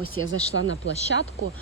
Ось я зайшла на площадку,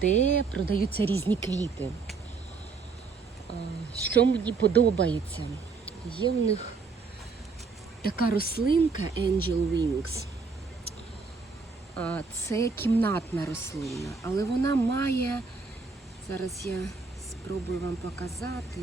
де продаються різні квіти. Що мені подобається? Є у них така рослинка Angel Wings. Це кімнатна рослина, але вона має. Зараз я спробую вам показати.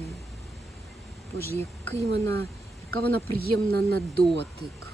Боже, який вона, яка вона приємна на дотик.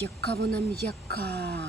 Яка вона м'яка.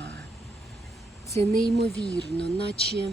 Це неймовірно, наче,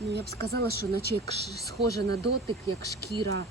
ну я б сказала, що наче як схоже на дотик, як шкіра,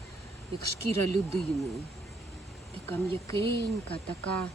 як шкіра людини. Така м'якенька, така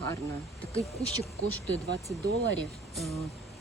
гарна. Такий кущик коштує 20 доларів. Е,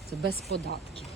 Це без податків.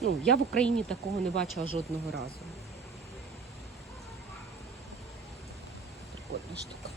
Ну, я в Україні такого не бачила жодного разу. Прикольна штука.